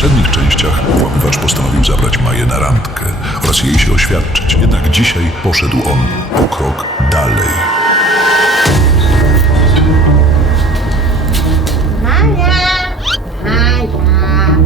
poprzednich częściach włamywacz postanowił zabrać Maję na randkę oraz jej się oświadczyć. Jednak dzisiaj poszedł on o krok dalej. Maja, Maja.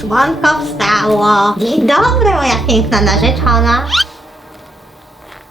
Słonko wstało. Dzień dobry, moja piękna narzeczona.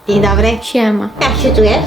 Dzień dobry. Siema. Jak się czujesz?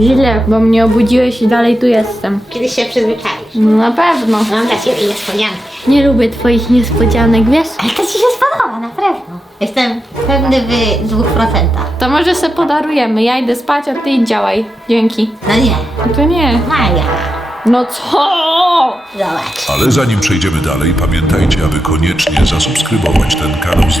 Źle, bo mnie obudziłeś i dalej tu jestem. Kiedyś się przyzwyczaisz. No na pewno. Mam dla ciebie niespodziankę. Nie lubię twoich niespodzianek, wiesz? Ale to ci się spodoba, na pewno. Jestem pewny w dwóch procentach. To może se podarujemy. Ja idę spać, a ty idź działaj. Dzięki. No nie. No to nie. Maja. No co? Zobacz. Ale zanim przejdziemy dalej, pamiętajcie, aby koniecznie zasubskrybować ten kanał z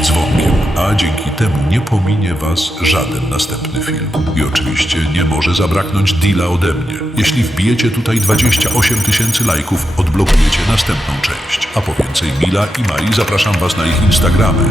dzwonkiem, a dzięki temu nie pominie Was żaden następny film. I oczywiście nie może zabraknąć deala ode mnie. Jeśli wbijecie tutaj 28 tysięcy lajków, odblokujecie następną część. A po więcej Mila i Mai zapraszam Was na ich Instagramy.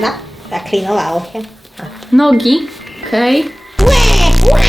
No, zaklinowało się. Nogi. Okej. Łe, łe,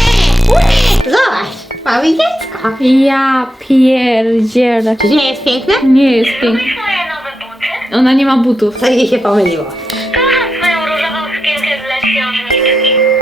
Zobacz, mamy dziecko. Ja pierdzielę. Czy nie jest piękne? Nie jest piękna. Moje nowe buty? Ona nie ma butów. Co jej się pomyliło? Kocham swoją różową sukienkę.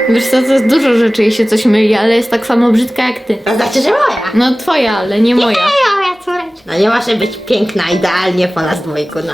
Wiesz co, to jest dużo rzeczy jej się coś myli, ale jest tak samo brzydka jak ty. To znaczy, że moja. No twoja, ale nie moja. Nie, moja córeczka. No nie może być piękna idealnie po nas dwójku, no.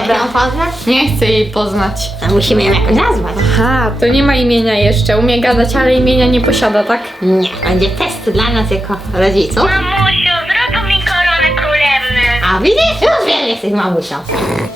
Dobra, ją poznać? Nie chcę jej poznać. No musimy ją jakoś nazwać. Aha, to nie ma imienia jeszcze. Umie gadać, ale imienia nie posiada, tak? Nie, będzie test dla nas jako rodziców. Mamusiu, zrób mi koronę królewny. A widzisz? Już wiem, że jesteś mamusią.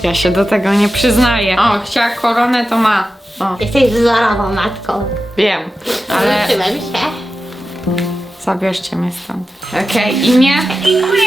Ja się do tego nie przyznaję. O, chciała koronę, to ma. O, Jesteś wzorową matką. wiem, ale Uczyłem się. zabierzcie mnie stąd. Okej, imię? Dziękuję,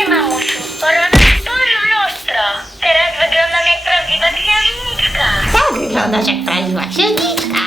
wyglądasz jak prawdziwa księżniczka.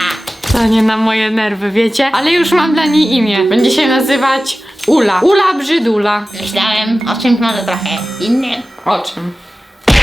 To nie na moje nerwy, wiecie? Ale już mam dla niej imię. Będzie się nazywać Ula. Ula Brzydula. Myślałem o czymś może trochę innym. O czym?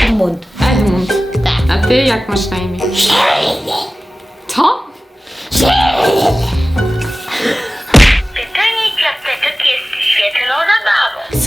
Edmund. Edmund. Tak. A ty jak masz na imię? Co?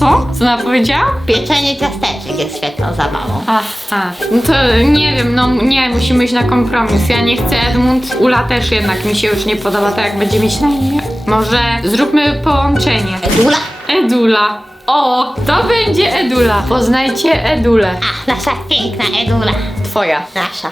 Co? Co ona powiedziała? Pieczenie ciasteczek jest świetną zabawą. Aha, no to nie wiem, no nie, musimy iść na kompromis. Ja nie chcę Edmund, Ula też jednak mi się już nie podoba, tak jak będzie mieć na imię. Może zróbmy połączenie. Edula? Edula. O, to będzie Edula. Poznajcie Edulę. A, nasza piękna Edula. Twoja. Nasza.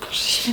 Proszę,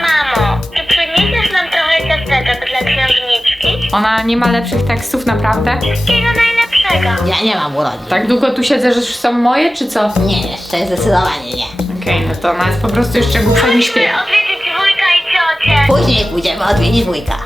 mamo, czy przyniesiesz nam trochę ciasteczek dla księżniczki? Ona nie ma lepszych tekstów, naprawdę? Wszystkiego najlepszego. Ja nie mam urodzin. Tak długo tu siedzę, że już są moje, czy co? Nie, jeszcze zdecydowanie nie. Okej, no to ona jest po prostu jeszcze głupsza niż ty. Musimy odwiedzić wujka i ciocię. Później pójdziemy odwiedzić wujka.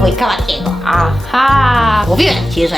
Wujka Matiego. Aha. Mówiłem ci, że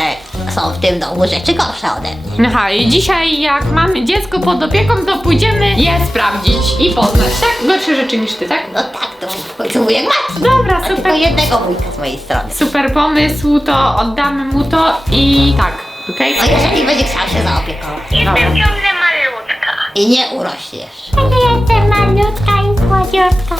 są w tym domu rzeczy gorsze ode mnie. Aha, i dzisiaj jak mamy dziecko pod opieką, to pójdziemy je sprawdzić i poznać, tak? Gorsze rzeczy niż ty, tak? No tak, to w końcu wujek Mati. Dobra, A tylko super. jednego wujka z mojej strony. Super pomysł, to oddamy mu to i tak, okej? No jeżeli będzie chciał się zaopiekować. Jestem ciągle malutka. I nie urośniesz. Jestem malutka i słodziutka.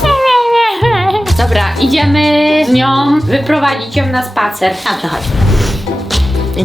Dobra, idziemy z nią wyprowadzić ją na spacer. Dobrze, chodźmy.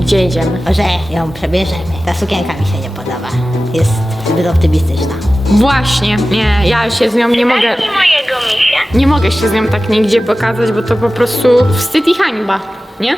Gdzie idziemy? Może ją przebierzemy. Ta sukienka mi się nie podoba. Jest zbyt optymistyczna. Właśnie, nie, ja się z nią nie mogę, mojego misia. nie mogę się z nią tak nigdzie pokazać, bo to po prostu wstyd i hańba, nie?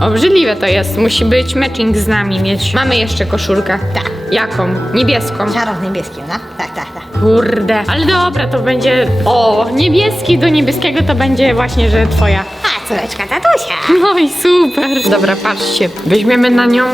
Obrzydliwe to jest, musi być matching z nami mieć. Mamy jeszcze koszulkę. Tak. Jaką? Niebieską. Czarów niebieskim, no? Tak, tak. Kurde, ale dobra, to będzie. O, niebieski do niebieskiego to będzie właśnie, że twoja. A, córeczka tatusia. No i super. Dobra, patrzcie. Weźmiemy na nią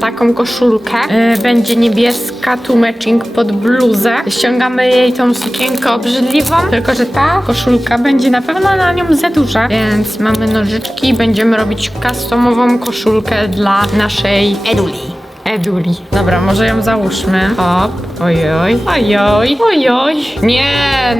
taką koszulkę. Yy, będzie niebieska, tu matching pod bluzę. Ściągamy jej tą sukienkę obrzydliwą. Tylko, że ta koszulka będzie na pewno na nią za duża. Więc mamy nożyczki i będziemy robić customową koszulkę dla naszej Eduli. Eduli. Dobra, może ją załóżmy. Hop, ojoj, ojoj, ojoj. Nie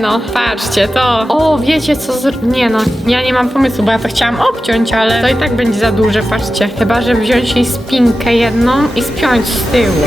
no, patrzcie to. O, wiecie co z... Nie no, ja nie mam pomysłu, bo ja to chciałam obciąć, ale to i tak będzie za duże, patrzcie. Chyba, że wziąć jej spinkę jedną i spiąć z tyłu.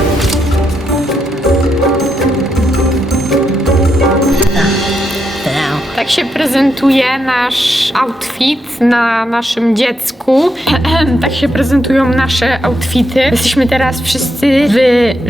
Tak tak się prezentuje nasz outfit na naszym dziecku. tak się prezentują nasze outfity. Jesteśmy teraz wszyscy w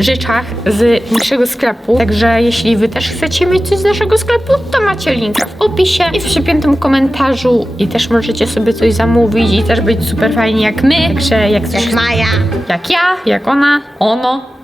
rzeczach z naszego sklepu. Także jeśli wy też chcecie mieć coś z naszego sklepu, to macie linka w opisie i w przypiętym komentarzu. I też możecie sobie coś zamówić i też być super fajni jak my. Także jak coś Jak Maja. jak ja, jak ona, ono.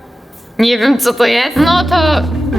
Nie wiem co to jest. No to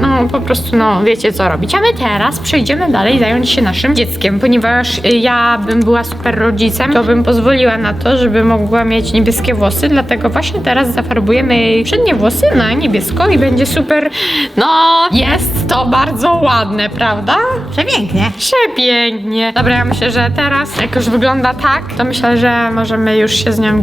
no po prostu no wiecie co robić. A my teraz przejdziemy dalej zająć się naszym dzieckiem, ponieważ y, ja bym była super rodzicem, to bym pozwoliła na to, żeby mogła mieć niebieskie włosy, dlatego właśnie teraz zafarbujemy jej przednie włosy na niebiesko i będzie super. No jest to bardzo ładne, prawda? Przepięknie. Przepięknie. Dobra, ja myślę, że teraz, jak już wygląda tak, to myślę, że możemy już się z nią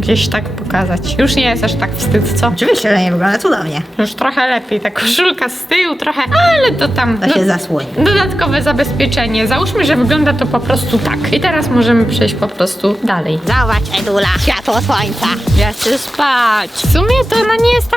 gdzieś tak pokazać. Już nie jest aż tak wstyd, co? Oczywiście, że nie wygląda cudownie. Już trochę lepiej, ta koszulka z tyłu trochę, ale to tam... To się zasłoni. Dodatkowe zabezpieczenie. Załóżmy, że wygląda to po prostu tak. I teraz możemy przejść po prostu dalej. Zobacz, Edula, światło słońca. Ja chcę spać. W sumie to ona nie jest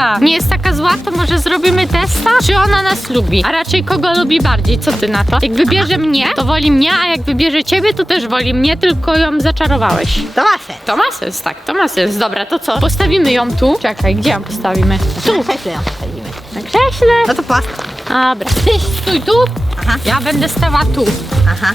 zła. Nie jest taka zła, to może zrobimy testa, czy ona nas lubi. A raczej kogo lubi bardziej, co ty na to? Jak wybierze mnie, to woli mnie, a jak wybierze ciebie, to też woli mnie, tylko ją zaczarowałeś. To ma sens. To ma sens, tak, to ma sens. Dobra, to co? Postawimy ją tu. Czekaj, gdzie ją postawimy? Tu. Na krześle ją postawimy. Na krześle. No to post. Dobra, ty stój tu, Aha. ja będę stała tu. Aha.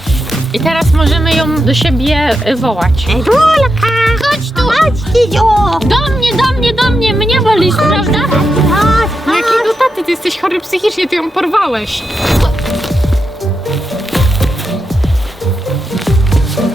I teraz możemy ją do siebie y, wołać. Edulka! Chodź tu! Chodź, Kidziu! Do mnie, do mnie, do mnie! Mnie wolisz, prawda? Chodź, Jakiego taty? Ty jesteś chory psychicznie, ty ją porwałeś.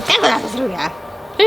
Jak ona to? Ej,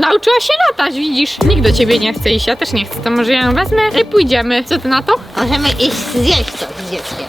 nauczyła się latać, widzisz? Nikt do ciebie nie chce iść, ja też nie chcę, to może ja ją wezmę i pójdziemy. Co ty na to? Możemy iść zjeść coś z dzieckiem.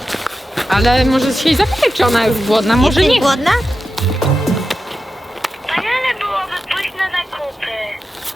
Ale może się jej zapytać, czy ona jest głodna, może Jesteś nie. głodna?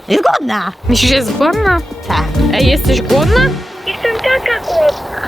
Jest głodna. Myślisz, że jest głodna? Tak. Ej, jesteś głodna? Jestem taka głodna.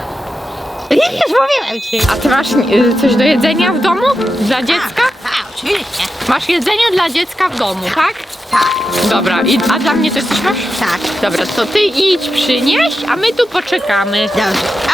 Nie, już mówiłem ci. A ty masz y, coś do jedzenia w domu? Dla dziecka? Tak, oczywiście. Masz jedzenie dla dziecka w domu, tak? Tak, Dobra, i, a dla mnie też coś masz? tak. Dobra, to ty idź przynieś, a my tu poczekamy. Dobrze.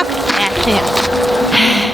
Okej, ja przyniosę.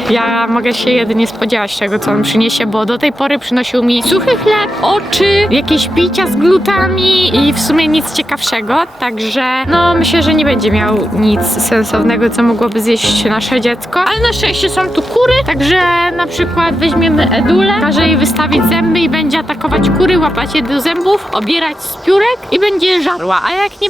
Ja mogę się jedynie spodziewać tego, co on przyniesie, bo do tej pory przynosił mi suchy chleb, oczy, jakieś picia z glutami i w sumie nic ciekawszego, także no myślę, że nie będzie miał nic sensownego, co mogłoby zjeść nasze dziecko, ale na szczęście są tu kury, także na przykład weźmiemy Edulę, każe jej wystawić zęby i będzie atakować kury, łapać je do zębów, obierać z piórek i będzie żarła, a jak nie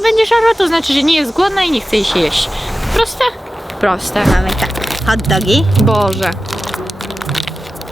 będzie żarła, to znaczy, że nie jest głodna i nie chce jej się jeść. Proste? Proste. Mamy tak. Hot dogi, Boże.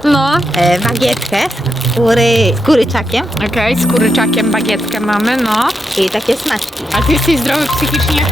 No, e, bagietkę z kury, z kuryczakiem okej, z kuryczakiem bagietkę mamy, no. i takie smaczki. Ale ty jesteś zdrowy psychicznie?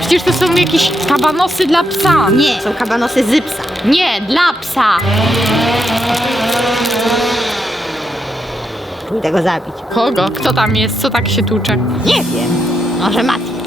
Przecież to są jakieś kabanosy dla psa. Nie, są kabanosy z psa. Nie, dla psa. Pójdę go zabić. Kogo? Kto tam jest? Co tak się tłucze? Nie wiem. Może Mati.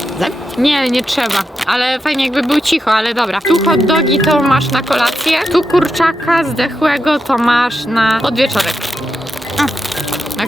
Nie, nie trzeba. Ale fajnie jakby był cicho, ale dobra. Tu hot dogi to masz na kolację. Tu kurczaka zdechłego to masz na podwieczorek.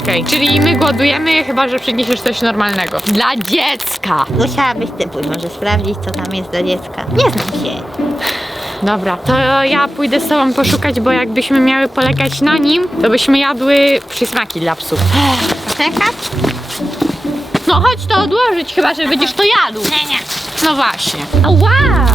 Okej, czyli my głodujemy, chyba że przyniesiesz coś normalnego. Dla dziecka. Musiałabyś ty pójść, może sprawdzić, co tam jest dla dziecka. Nie znam się. Dobra, to ja pójdę z tobą poszukać, bo jakbyśmy miały polegać na nim, to byśmy jadły przysmaki dla psów. Poczekać? No chodź to odłożyć, chyba że będziesz to jadł. Nie, nie. No właśnie. Ała!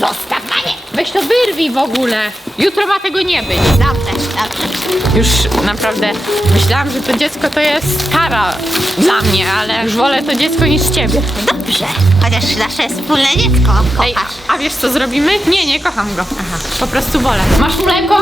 Zostaw mnie! Weź to wyrwij w ogóle. Jutro ma tego nie być. Dobrze, dobrze. Już naprawdę myślałam, że to dziecko to jest kara dla mnie, ale już wolę to dziecko niż ciebie. Dobrze. Chociaż nasze wspólne dziecko Ej, kochasz. a wiesz co zrobimy? Nie, nie kocham go. Aha. Po prostu wolę. Masz mleko?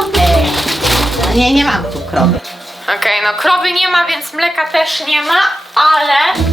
No nie, nie mam tu krowy. Okej, no krowy nie ma, więc mleka też nie ma, ale...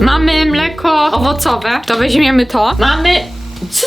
Mamy mleko owocowe, to weźmiemy to. Mamy... Co?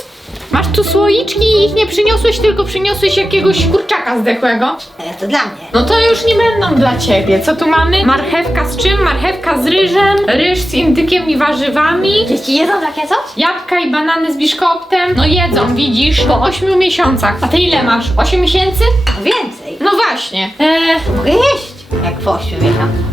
Masz tu słoiczki i ich nie przyniosłeś, tylko przyniosłeś jakiegoś kurczaka zdechłego. E, to dla mnie. No to już nie będą dla ciebie. Co tu mamy? Marchewka z czym? Marchewka z ryżem, ryż z indykiem i warzywami. Dzieci jedzą takie coś? Jabłka i banany z biszkoptem. No jedzą, widzisz, po 8 miesiącach. A ty ile masz? 8 miesięcy? A więcej. No właśnie. Eee, Mogę jeść. Jak w ośmiu miesiącach.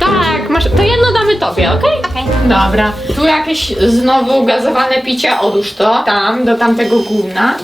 tak, masz. To jedno damy tobie, okej? Okej. Dobra. Tu jakieś znowu gazowane picie, odłóż to. Tam, do tamtego gówna.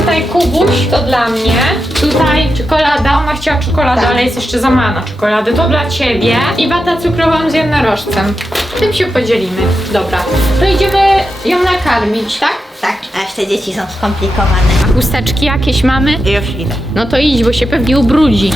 Tutaj kubuś to dla mnie. Tutaj czekolada, ona chciała czekoladę, Tak. ale jest jeszcze za mało na czekoladę. To dla ciebie. I watę cukrową z jednorożcem. Tym się podzielimy. Dobra. To idziemy ją nakarmić, tak? Tak, aż te dzieci są skomplikowane. A chusteczki jakieś mamy? Już idę. No to idź, bo się pewnie ubrudzi.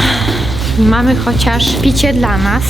Mamy chociaż picie dla nas.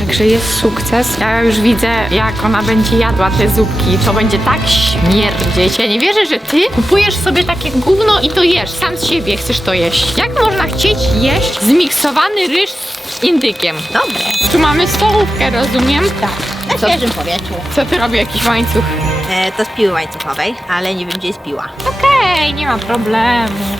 Także jest sukces. Ja już widzę, jak ona będzie jadła te zupki. To będzie tak śmierdzieć. Ja nie wierzę, że ty kupujesz sobie takie gówno i to jesz. Sam z siebie chcesz to jeść. Jak można chcieć jeść zmiksowany ryż z indykiem? Dobre. Tu mamy stołówkę, rozumiem? Tak, na Co? świeżym powietrzu. Co ty robi jakiś łańcuch? E, to z piły łańcuchowej, ale nie wiem gdzie jest piła. Okej, nie ma problemu.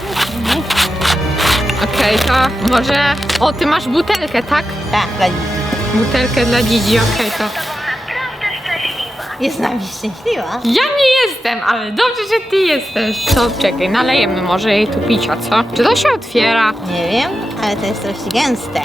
Okej, to może... O, ty masz butelkę, tak? Tak, dla. Butelkę dla Dzidzi, okej, to... Naprawdę szczęśliwa. Jest nami szczęśliwa. Ja nie jestem, ale dobrze, że ty jesteś. To czekaj, nalejemy może jej tu picia, co? Czy to się otwiera? Nie wiem, ale to jest dość gęste.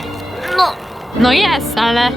No jest, ale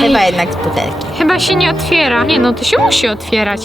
Chyba jednak z butelki. chyba się nie otwiera. Nie no, to się musi otwierać.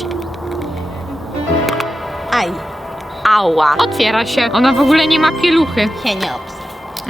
Aj, Ała. Otwiera się. Ona w ogóle nie ma pieluchy. się nie obs.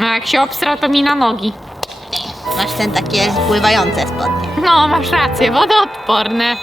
A jak się obstra, to mi na nogi. Masz ten takie pływające spodnie. No, masz rację, wodoodporne.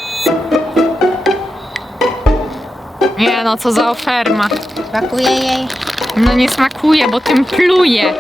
Nie no, co za oferma. Brakuje jej. No nie smakuje, bo tym pluje.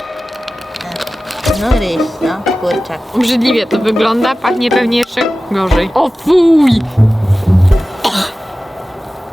No ryż, no, kurczak. Obrzydliwie to wygląda, pachnie pewnie jeszcze gorzej. O fuj!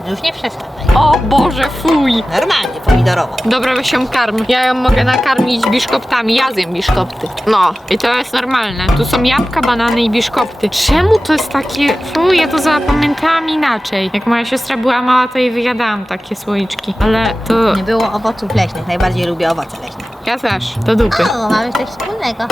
Już nie przesadzaj. O Boże, fuj! Normalnie, pomidorowo. Dobra, weź ją karm. Ja ją mogę nakarmić biszkoptami. Ja zjem biszkopty. No, i to jest normalne. Tu są jabłka, banany i biszkopty. Czemu to jest takie... Fuj, ja to zapamiętałam inaczej. Jak moja siostra była mała, to jej wyjadałam takie słoiczki. Ale to... Nie było owoców leśnych, najbardziej lubię owoce leśne. Ja też. Do dupy. O, mamy coś wspólnego.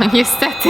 No niestety.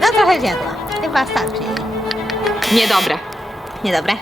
No trochę zjadła. Chyba starczy jej. Niedobre. Niedobre?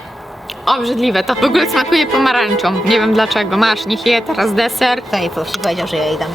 Obrzydliwe to. W ogóle smakuje pomarańczą. Nie wiem dlaczego. Masz, niech je teraz deser. To jej powiedział, że ja jej dam.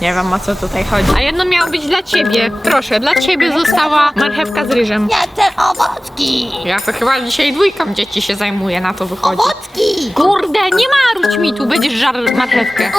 Nie wiem o co tutaj chodzi. A jedno miało być dla ciebie. Proszę, dla ciebie została marchewka z ryżem. Ja chcę owocki! Ja to chyba dzisiaj dwójką dzieci się zajmuje, na to wychodzi. Owocki! Kurde, nie maruć mi tu, będziesz żarł marchewkę.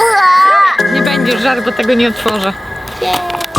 Nie będziesz żarł, bo tego nie otworzę.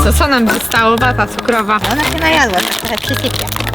Co, co nam zostało? Wata cukrowa. Ona się najadła, tak trochę przysypia.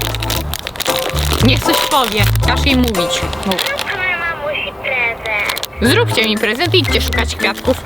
Niech coś powie. Każ jej mówić. Mów. Zróbmy mamusi prezent. Zróbcie mi prezent i idźcie szukać kwiatków.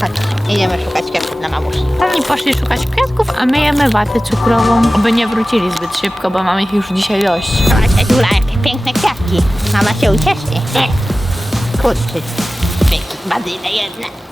Chodź, idziemy szukać kwiatków dla mamusi. Oni poszli szukać kwiatków, a my jemy watę cukrową. Oby nie wrócili zbyt szybko, bo mamy ich już dzisiaj dość. Zobacz, Edula, jakie piękne kwiatki. Mama się ucieszy. Kurczę, badyny jedne.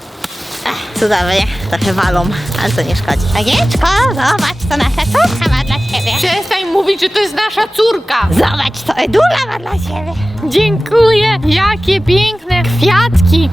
Ach, cudownie, trochę walą, ale to nie szkodzi. Agieczko, zobacz, to nasza córka ma dla ciebie. Przestań mówić, że to jest nasza córka! Zobacz, to Edula ma dla ciebie. Dziękuję! Jakie piękne kwiatki!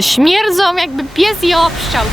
Śmierdzą, jakby pies je obszczał.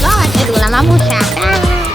Zobacz, Edula, mamusia.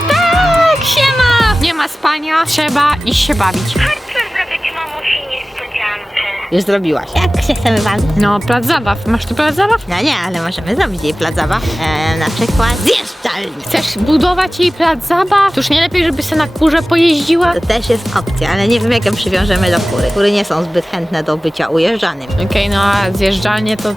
Tak, siema! Nie ma spania, trzeba iść się bawić. Chodź zrobić mamusi niespodziankę. Już zrobiłaś. Jak się chcemy bawić? No, plac zabaw. Masz tu plac zabaw? No nie, ale możemy zrobić jej plac zabaw. E, na przykład zjeżdżalnię. Chcesz budować jej plac zabaw? Tuż nie lepiej, żeby się na kurze pojeździła? To też jest opcja, ale nie wiem jak ją przywiążemy do kury. Kury nie są zbyt chętne do bycia ujeżdżanym. Okej, no a zjeżdżalnie to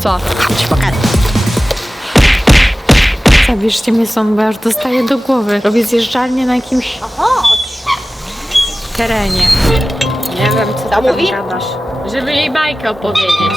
co? Chodź, pokażę. Zabierzcie mnie stąd, bo ja już dostaję do głowy. Robię zjeżdżalnię na jakimś terenie. Nie wiem, co tam mówi? gadasz. Żeby jej bajkę opowiedzieć.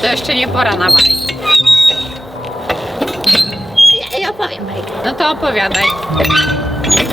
To jeszcze nie pora na bajkę. Ja, ja opowiem bajkę. No to opowiadaj.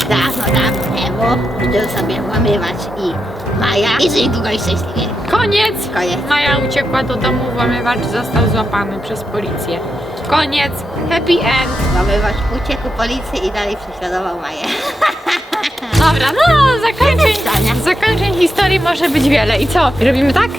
Dawno, dawno temu będą sobie włamywać i Maja i żyli długo i szczęśliwie. Koniec! Koniec. Maja uciekła do domu, włamywacz został złapany przez policję. Koniec! Happy end! Włamywacz uciekł policji i dalej prześladował Maję. Dobra, no zakończeń, zakończeń historii może być wiele. I co? Robimy tak?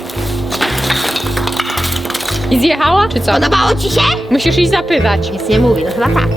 I zjechała, czy co? Podobało ci się? Musisz iść zapytać. Nic nie mówi, no chyba tak.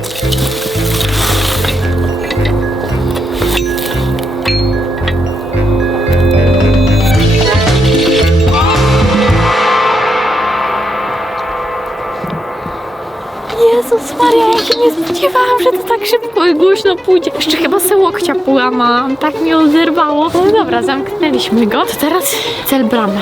Jezus Maria, jakie nie spodziewałam, że to tak szybko i głośno pójdzie. Jeszcze chyba se łokcia połamałam, tak mnie oderwało. No dobra, zamknęliśmy go. To teraz cel brama.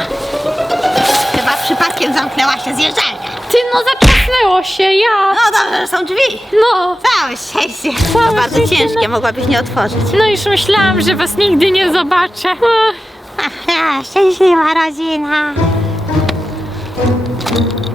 Chyba przypadkiem zamknęła się zjeżdżalnia. Ty, no zaczasnęło się, ja. No dobrze, że są drzwi. No. Całe szczęście. Całe To bardzo szczęście, ciężkie, mogłabyś nie otworzyć. No już myślałam, że was nigdy nie zobaczę. Ach. Aha, szczęśliwa rodzina.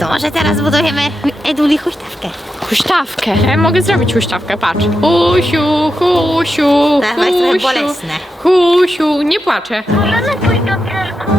To może teraz zbudujemy Eduli huśtawkę. Huśtawkę. Ja mogę zrobić huśtawkę, patrz. Husiu, husiu, Tak, trochę husiu. bolesne. Husiu, nie płaczę. Możemy pójść do cyrku?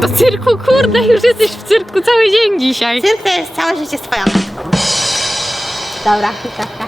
Do cyrku, kurde, już jesteś w cyrku cały dzień dzisiaj. Cyrk to jest całe życie matką. Dobra, huśtawka.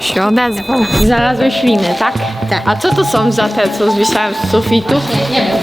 Się odezwał. Znalazłeś liny, tak? Tak. A co to są za te, co zwisałem z sufitu? Nie, nie wiem,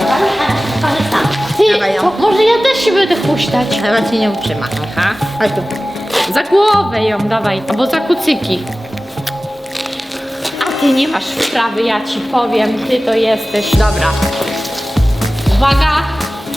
korzystam. Ty, Dawaj ją. to może ja też się będę puszczać. Ale cię nie utrzyma. Aha. Chodź tu. Za głowę ją dawaj, albo za kucyki. A ty nie masz wprawy, ja ci powiem, ty to jesteś. Dobra. Uwaga!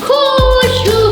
Kusiu!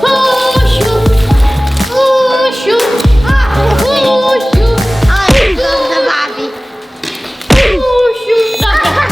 Kusiu! Kusiu! Kusiu! Oj, dobrze bawi. Kusiu! Dobra.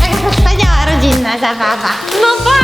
Taka wspaniała rodzinna zabawa. No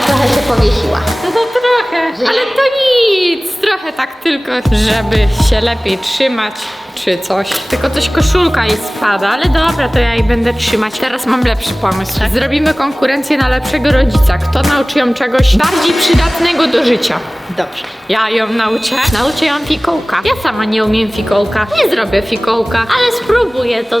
trochę się powiesiła. No to trochę, ale to nic, trochę tak tylko, żeby się lepiej trzymać czy coś. Tylko coś koszulka jej spada, ale dobra, to ja jej będę trzymać. Teraz mam lepszy pomysł. Zrobimy konkurencję na lepszego rodzica. Kto nauczy ją czegoś bardziej przydatnego do życia? Dobrze. Ja ją nauczę. Nauczę ją fikołka. Ja sama nie umiem fikołka. Nie zrobię fikołka, ale spróbuję to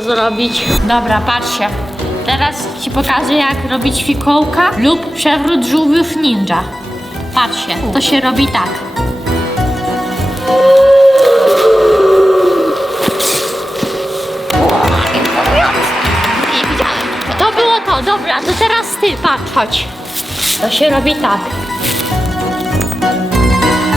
zrobić. Dobra, patrzcie. Teraz ci pokażę jak robić fikołka lub przewrót żółwych ninja. Patrzcie, to się robi tak. Nie widziałem. To było to, dobra, to teraz ty, patrz, chodź. To się robi tak.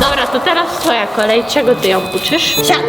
Dobra, to teraz twoja kolej. Czego ty ją uczysz? Siad.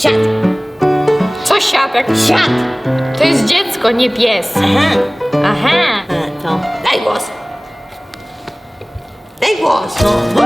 Siad. Co siatek? Siad. To jest dziecko, nie pies. Aha. Aha. E, To daj głos. Daj głos. No.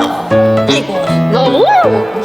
Daj głos. No, uuu,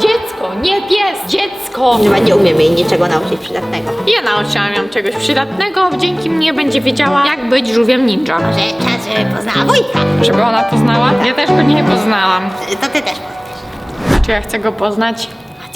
dziecko, nie pies, dziecko. Chyba nie umiem jej niczego nauczyć przydatnego. Ja nauczyłam ją czegoś przydatnego, dzięki mnie będzie wiedziała, jak być żółwiem ninja. Może czas, żeby poznała wujka. Żeby ona poznała? Ja też go nie poznałam. To ty też. Czy ja chcę go poznać?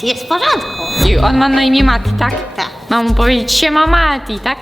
Jest w porządku. I on ma na imię Mati, tak? Tak. Mam mu powiedzieć siema Mati, tak?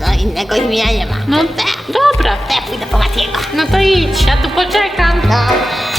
No innego imienia nie ma. No Tak. dobra. To ja pójdę po Matiego. No to idź, ja tu poczekam. No.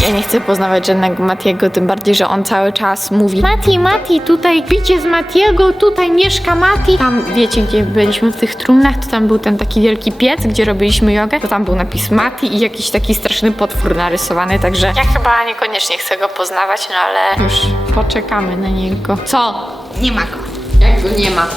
Ja nie chcę poznawać żadnego Matiego, tym bardziej, że on cały czas mówi Mati, Mati, tutaj picie z Matiego, tutaj mieszka Mati. Tam, wiecie, gdzie byliśmy w tych trumnach, to tam był ten taki wielki piec, gdzie robiliśmy jogę, to tam był napis Mati i jakiś taki straszny potwór narysowany, także ja chyba niekoniecznie chcę go poznawać, no ale już poczekamy na niego. Co? Nie ma go. Jak go nie ma?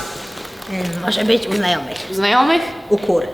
Może być u znajomych. Znajomych? U kur.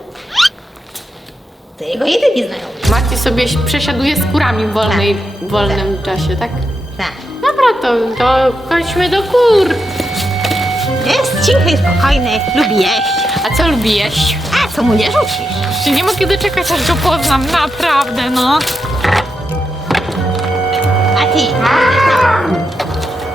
To jego jedyni znajomy. Mati sobie przesiaduje z kurami w, wolnej, w wolnym czasie, tak? Tak. Dobra, to, to chodźmy do kur. Jest cichy, spokojny, lubi jeść. A co lubi jeść? A co mu nie rzucisz? Nie mogę doczekać, aż go poznam, naprawdę, no. A ty,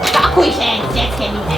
spokój się z dzieckiem idę.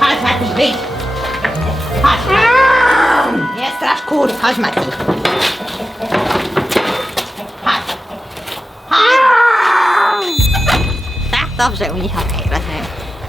Chodź Mati, wyjdź. Chodź. Nie strasz kur, chodź Mati. Chodź. Chodź. Tak, dobrze, u nich okej, rozumiem.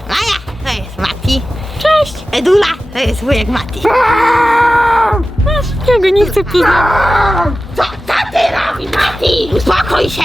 Maja, to jest Mati. Cześć! Edula, to jest wujek Mati. Ja go nie chcę poznać. Co, co ty robisz, Mati? Uspokój się.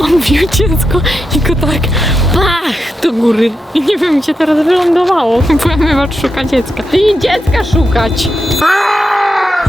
On wziął dziecko i go tak pach do góry. I nie wiem, gdzie teraz wylądowało. Byłem chyba szuka dziecka. I dziecka szukać.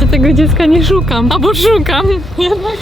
Ja tego dziecka nie szukam. Albo szukam. Jednak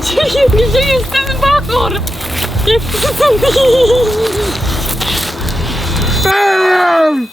Gdzie, gdzie jest ten bachor? Jak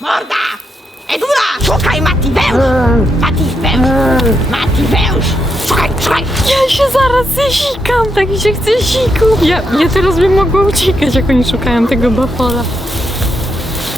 Morda! Edula! Szukaj Mati węż! Mati węż! Mati węż! Szukaj, szukaj! Ja się zaraz zesikam, tak mi się chce siku. Ja, ja teraz bym mogła uciekać, jak oni szukają tego bafola.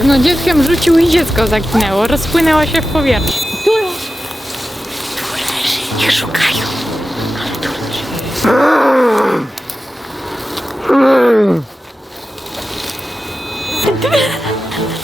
No dzieckiem rzucił i dziecko zaginęło. Rozpłynęło się w powietrzu. Tu leży. Tu leży. Niech szukają. Ale tu leży.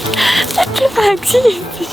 Edula, gdzie jesteś?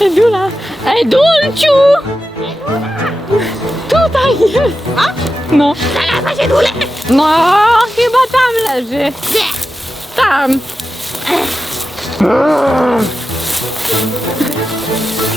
Edula! Edulciu! Tutaj jest! No. Znalazłaś Edulę? No, chyba tam leży. Gdzie? Tam.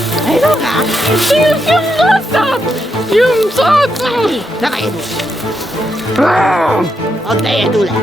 だからエドあんたエドだエ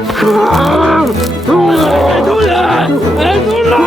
ドだエドだ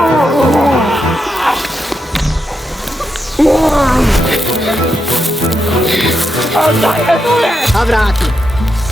あんたエドだ危なかっ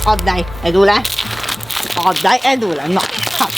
たあんたエドだあんたエドだなはっ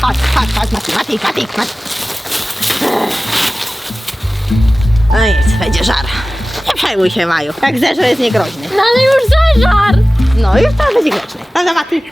はっはっはっ待て待て待て待て No nic, będzie żar. Nie przejmuj się, Maju. Tak zerzo jest niegroźny. No ale już zażar! No, już teraz będzie grzeczny. Prawda, Mati?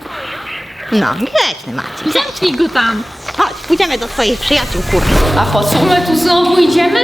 No, grzeczny, Maci. Zamknij go tam. Chodź, pójdziemy do twoich przyjaciół, kurde. A po co my tu znowu idziemy?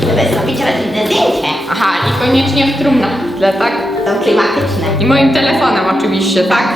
Żeby zrobić rodzinne zdjęcie. Aha, i koniecznie w trumnach w tle, tak? To klimatyczne. I moim telefonem oczywiście, tak?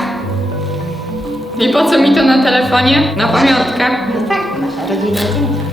I po co mi to na telefonie? Na pamiątkę? No tak, nasze rodzinne zdjęcia.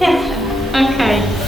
Pierwsze. Okej.